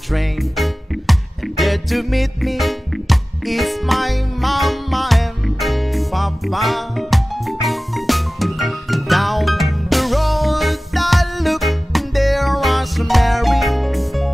train. And there to meet me is my mama and papa. Down the road I look, there was Mary.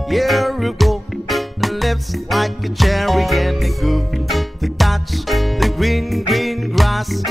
Here you go, lips like a cherry and a good to touch the green, green grass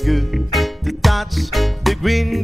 is good. To touch the green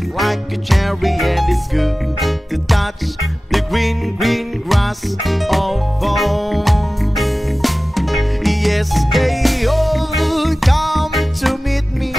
lips like a cherry, and it's good to touch the green, green grass of home. Yes, they all come to meet me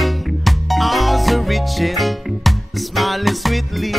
as a reaching, smiling sweetly.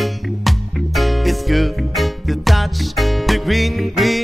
It's good to touch the green, green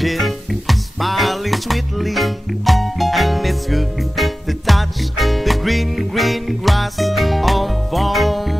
smiling sweetly, and it's good to touch the green, green grass of home.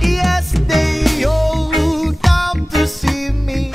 Yes, they all come to see me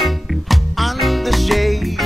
shade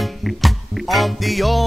of the old